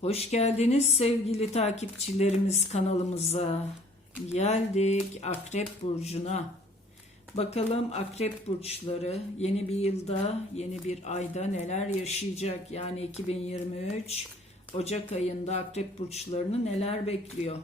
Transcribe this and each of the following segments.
Hoş geldiniz sevgili takipçilerimiz kanalımıza. Geldik Akrep Burcu'na. Bakalım Akrep Burçları yeni bir yılda, yeni bir ayda neler yaşayacak? Yani 2023 Ocak ayında Akrep Burçlarını neler bekliyor?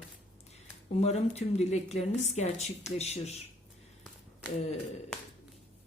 Umarım tüm dilekleriniz gerçekleşir. Ee,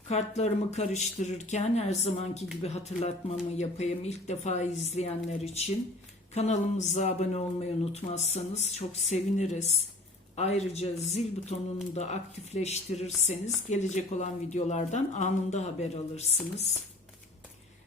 kartlarımı karıştırırken her zamanki gibi hatırlatmamı yapayım. İlk defa izleyenler için kanalımıza abone olmayı unutmazsanız çok seviniriz. Ayrıca zil butonunu da aktifleştirirseniz gelecek olan videolardan anında haber alırsınız.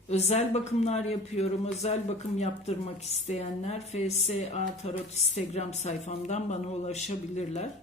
Özel bakımlar yapıyorum. Özel bakım yaptırmak isteyenler FSA Tarot Instagram sayfamdan bana ulaşabilirler.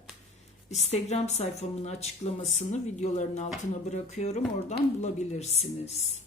Instagram sayfamın açıklamasını videoların altına bırakıyorum. Oradan bulabilirsiniz.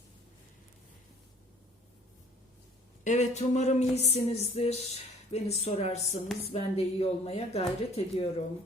Evet umarım iyisinizdir. Beni sorarsanız ben de iyi olmaya gayret ediyorum.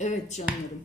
Evet canlarım.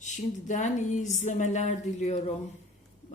Şimdiden iyi izlemeler diliyorum.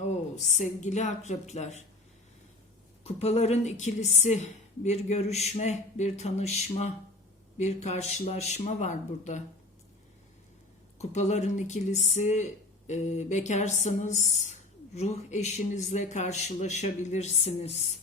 Oo, sevgili akrepler. Kupaların ikilisi bir görüşme, bir tanışma, bir karşılaşma var burada. Kupaların ikilisi e, bekarsanız ruh eşinizle karşılaşabilirsiniz.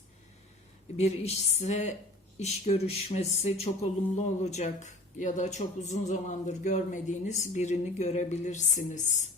Bir işse iş görüşmesi çok olumlu olacak ya da çok uzun zamandır görmediğiniz birini görebilirsiniz.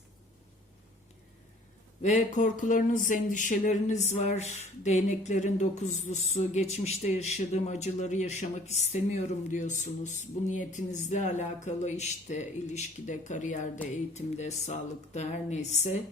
Ve korkularınız, endişeleriniz var. Değneklerin dokuzlusu, geçmişte yaşadığım acıları yaşamak istemiyorum diyorsunuz. Bu niyetinizle alakalı işte, ilişkide, kariyerde, eğitimde, sağlıkta her neyse.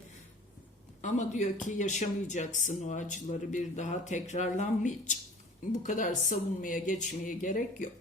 Ama diyor ki yaşamayacaksın o acıları bir daha tekrarlanmayacak. Bu kadar savunmaya geçmeye gerek yok.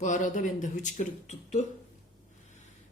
Bu arada beni de hıçkırık tuttu.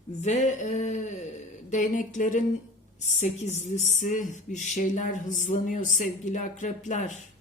Ve e, değneklerin sekizlisi bir şeyler hızlanıyor sevgili akrepler.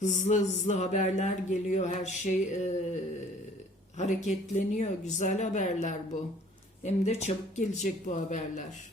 Hızlı hızlı haberler geliyor. Her şey e, hareketleniyor. Güzel haberler bu. Hem de çabuk gelecek bu haberler.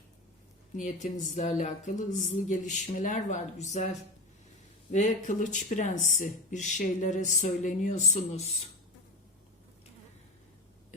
Niyetinizle alakalı hızlı gelişmeler var. Güzel. Ve kılıç prensi bir şeylere söyleniyorsunuz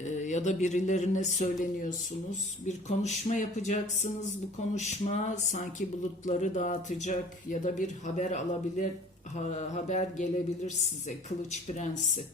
ya da birilerine söyleniyorsunuz. Bir konuşma yapacaksınız. Bu konuşma sanki bulutları dağıtacak ya da bir haber alabilir, ha, haber gelebilir size. Kılıç prensi.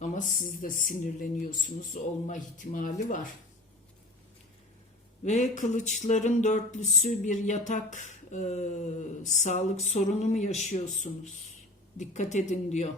Ama siz de sinirleniyorsunuz. Olma ihtimali var. Ve kılıçların dörtlüsü bir yatak e, sağlık sorunu mu yaşıyorsunuz? Dikkat edin diyor.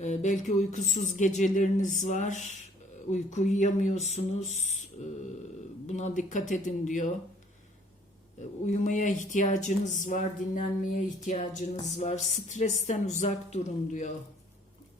Ee, belki uykusuz geceleriniz var. Uyku uyuyamıyorsunuz. Ee, buna dikkat edin diyor. Ee, uyumaya ihtiyacınız var, dinlenmeye ihtiyacınız var. Stresten uzak durun diyor.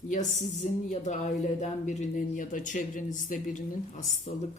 Ya sizin ya da aileden birinin ya da çevrenizde birinin hastalık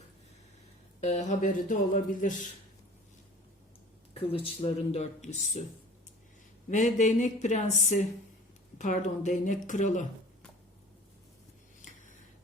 e, haberi de olabilir. Kılıçların dörtlüsü. Ve değnek prensi, pardon değnek kralı.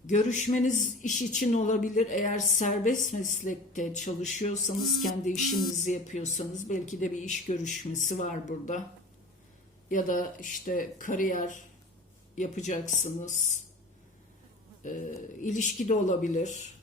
Görüşmeniz iş için olabilir. Eğer serbest meslekte çalışıyorsanız, kendi işinizi yapıyorsanız belki de bir iş görüşmesi var burada. Ya da işte kariyer yapacaksınız. E, ilişki de olabilir.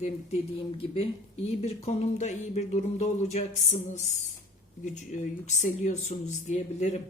De, dediğim gibi iyi bir konumda, iyi bir durumda olacaksınız. Güc, e, yükseliyorsunuz diyebilirim.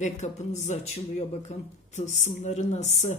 Ve kapınız açılıyor bakın. Tılsımları nasıl?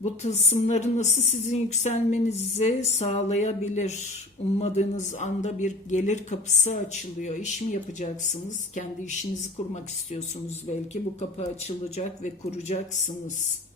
Bu tılsımları nasıl sizin yükselmenizi sağlayabilir? Ummadığınız anda bir gelir kapısı açılıyor. İş mi yapacaksınız? Kendi işinizi kurmak istiyorsunuz belki. Bu kapı açılacak ve kuracaksınız.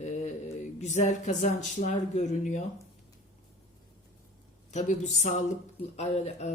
Ee, güzel kazançlar görünüyor. Tabii bu sağlık,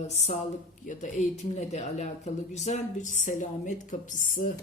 sağlık ya da eğitimle de alakalı güzel bir selamet kapısı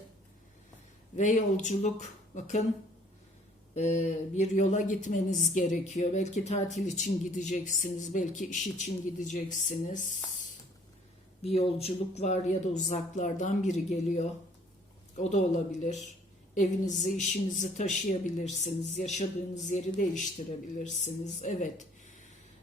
ve yolculuk. Bakın bir yola gitmeniz gerekiyor. Belki tatil için gideceksiniz, belki iş için gideceksiniz. Bir yolculuk var ya da uzaklardan biri geliyor. O da olabilir. Evinizi, işinizi taşıyabilirsiniz. Yaşadığınız yeri değiştirebilirsiniz. Evet.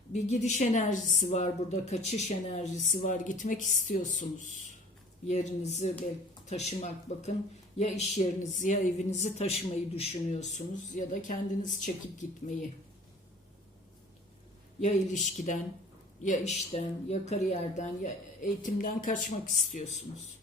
Bir gidiş enerjisi var burada, kaçış enerjisi var. Gitmek istiyorsunuz. Yerinizi taşımak bakın. Ya iş yerinizi ya evinizi taşımayı düşünüyorsunuz ya da kendiniz çekip gitmeyi. Ya ilişkiden, ya işten, ya kariyerden, ya eğitimden kaçmak istiyorsunuz.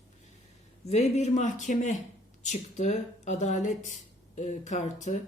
Ve bir mahkeme çıktı, adalet e, kartı.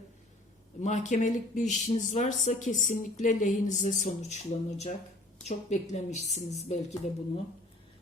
Mahkemelik bir işiniz varsa kesinlikle lehinize sonuçlanacak. Çok beklemişsiniz belki de bunu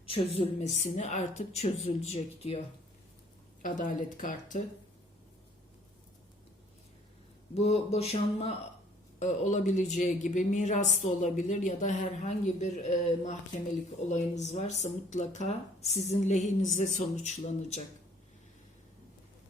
çözülmesini artık çözülecek diyor adalet kartı. Bu boşanma e, olabileceği gibi miras da olabilir ya da herhangi bir e, mahkemelik olayınız varsa mutlaka sizin lehinize sonuçlanacak.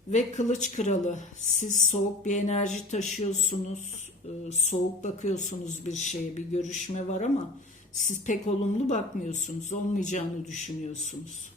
Ve kılıç kralı siz soğuk bir enerji taşıyorsunuz, e, soğuk bakıyorsunuz bir şeye, bir görüşme var ama siz pek olumlu bakmıyorsunuz, olmayacağını düşünüyorsunuz.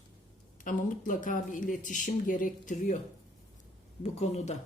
Ama mutlaka bir iletişim gerektiriyor bu konuda.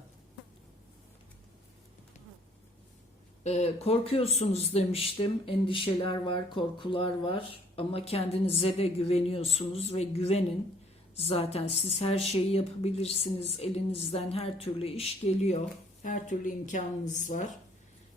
Ee, korkuyorsunuz demiştim. Endişeler var, korkular var ama kendinize de güveniyorsunuz ve güvenin. Zaten siz her şeyi yapabilirsiniz. Elinizden her türlü iş geliyor. Her türlü imkanınız var.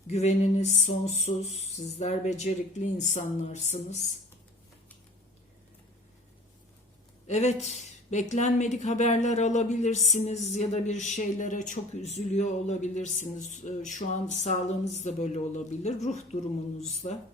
Güveniniz sonsuz. Sizler becerikli insanlarsınız. Evet, beklenmedik haberler alabilirsiniz ya da bir şeylere çok üzülüyor olabilirsiniz. Ee, Şu an sağlığınız da böyle olabilir, ruh durumunuzda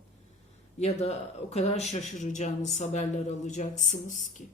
ya da o kadar şaşıracağınız haberler alacaksınız ki.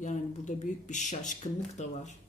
Yani burada büyük bir şaşkınlık da var.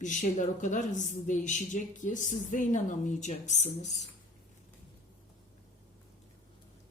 Bir şeyler o kadar hızlı değişecek ki siz de inanamayacaksınız.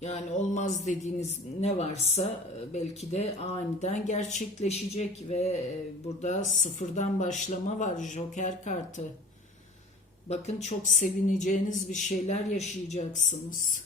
Yani olmaz dediğiniz ne varsa e, belki de aniden gerçekleşecek ve e, burada sıfırdan başlama var. Joker kartı. Bakın çok sevineceğiniz bir şeyler yaşayacaksınız.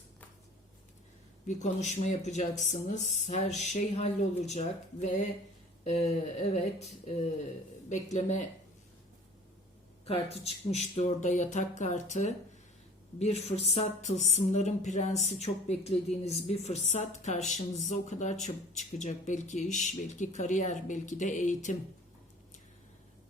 Bir konuşma yapacaksınız. Her şey hallolacak ve e, evet e, bekleme kartı çıkmıştı orada yatak kartı bir fırsat tılsımların prensi çok beklediğiniz bir fırsat karşınıza o kadar çabuk çıkacak. Belki iş, belki kariyer, belki de eğitim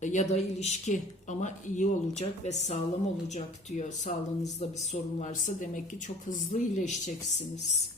ya da ilişki ama iyi olacak ve sağlam olacak diyor. Sağlığınızda bir sorun varsa demek ki çok hızlı iyileşeceksiniz.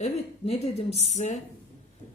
Evet ne dedim size?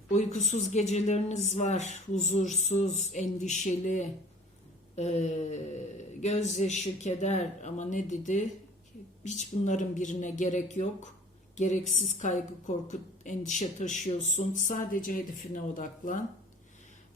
Uykusuz geceleriniz var, huzursuz, endişeli, ee, gözyaşı, keder ama ne dedi? Hiç bunların birine gerek yok. Gereksiz kaygı, korku, endişe taşıyorsun. Sadece hedefine odaklan.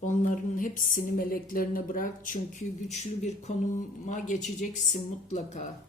Onların hepsini meleklerine bırak. Çünkü güçlü bir konuma geçeceksin mutlaka.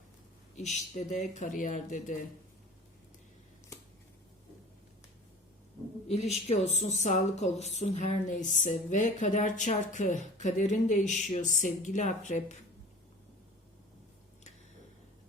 İşte de, kariyerde de. İlişki olsun, sağlık olsun her neyse ve kader çarkı, kaderin değişiyor sevgili akrep.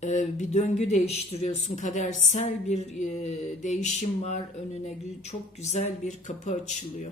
Ee, bir döngü değiştiriyorsun, kadersel bir e, değişim var önüne, çok güzel bir kapı açılıyor.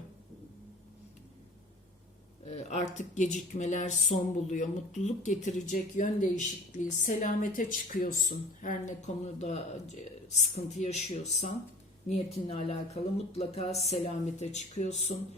Ee, artık gecikmeler son buluyor, mutluluk getirecek yön değişikliği, selamete çıkıyorsun. Her ne konuda e, sıkıntı yaşıyorsan niyetinle alakalı mutlaka selamete çıkıyorsun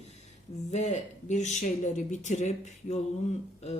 ve bir şeyleri bitirip yolun e,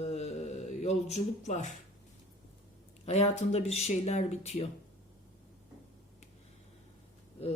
yolculuk var. Hayatında bir şeyler bitiyor. E,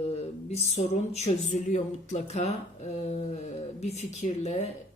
bir sorun çözülüyor mutlaka. E, bir fikirle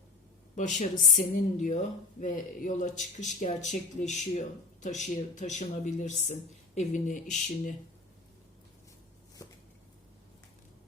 başarı senin diyor ve yola çıkış gerçekleşiyor. Taşı, taşınabilirsin evini, işini,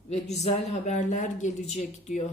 ve güzel haberler gelecek diyor.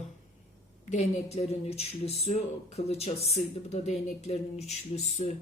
Değneklerin üçlüsü, kılıç asıydı. Bu da değneklerin üçlüsü.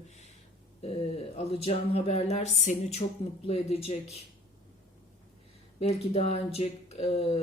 E, alacağın haberler seni çok mutlu edecek. Belki daha önce e,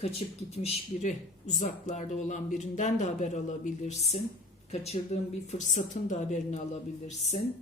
kaçıp gitmiş biri, uzaklarda olan birinden de haber alabilirsin. Kaçırdığın bir fırsatın da haberini alabilirsin.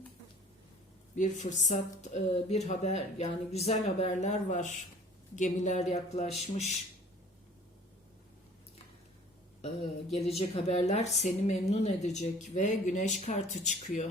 Bir fırsat, e, bir haber, yani güzel haberler var Gemiler yaklaşmış. Ee, gelecek haberler seni memnun edecek ve güneş kartı çıkıyor.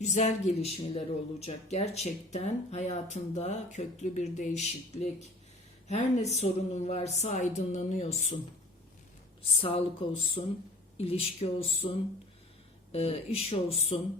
güzel gelişmeler olacak. Gerçekten hayatında köklü bir değişiklik. Her ne sorunun varsa aydınlanıyorsun. Sağlık olsun, ilişki olsun, e, iş olsun,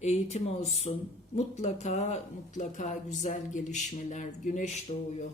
eğitim olsun. Mutlaka mutlaka güzel gelişmeler. Güneş doğuyor.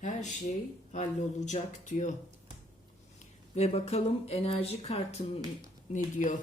Her şey hallolacak diyor. Ve bakalım enerji kartın ne diyor?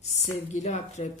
Sevgili akrep.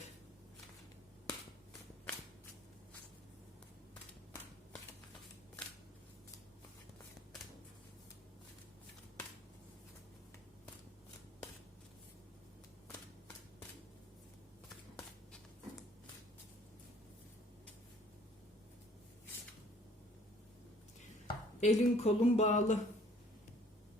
Elin kolun bağlı.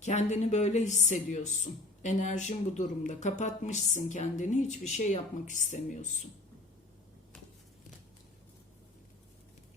Kendini böyle hissediyorsun. Enerjin bu durumda. Kapatmışsın kendini. Hiçbir şey yapmak istemiyorsun.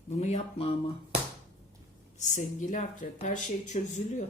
Bunu yapma ama. Sevgili akrep her şey çözülüyor.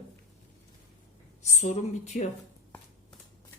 Sorun bitiyor.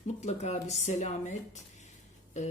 Mutlaka bir selamet e,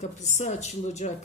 kapısı açılacak.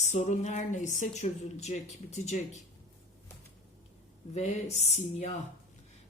Sorun her neyse çözülecek, bitecek. Ve simya.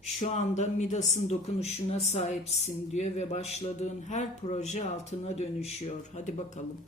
Şu anda Midas'ın dokunuşuna sahipsin diyor ve başladığın her proje altına dönüşüyor. Hadi bakalım.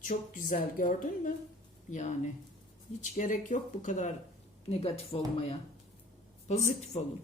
Çok güzel gördün mü? Yani hiç gerek yok bu kadar negatif olmaya. Pozitif olun.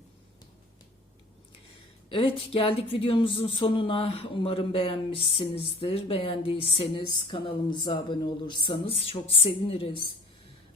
Evet geldik videomuzun sonuna. Umarım beğenmişsinizdir. Beğendiyseniz kanalımıza abone olursanız çok seviniriz.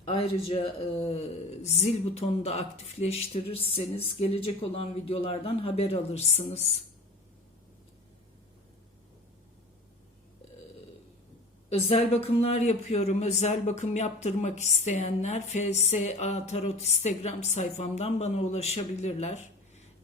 Ayrıca e, zil butonunu da aktifleştirirseniz gelecek olan videolardan haber alırsınız. E, Özel bakımlar yapıyorum. Özel bakım yaptırmak isteyenler FSA Tarot Instagram sayfamdan bana ulaşabilirler.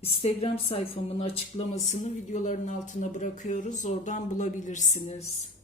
Instagram sayfamın açıklamasını videoların altına bırakıyoruz. Oradan bulabilirsiniz.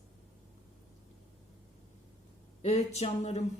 Evet canlarım.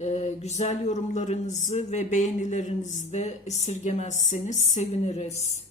Ee, güzel yorumlarınızı ve beğenilerinizi de esirgemezseniz seviniriz.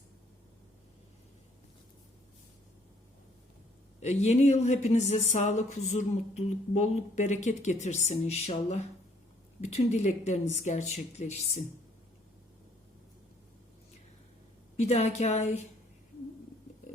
Ee, yeni yıl hepinize sağlık, huzur, mutluluk, bolluk, bereket getirsin inşallah. Bütün dilekleriniz gerçekleşsin. Bir dahaki ay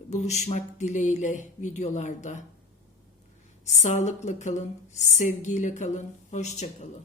buluşmak dileğiyle videolarda. Sağlıkla kalın, sevgiyle kalın, hoşça kalın.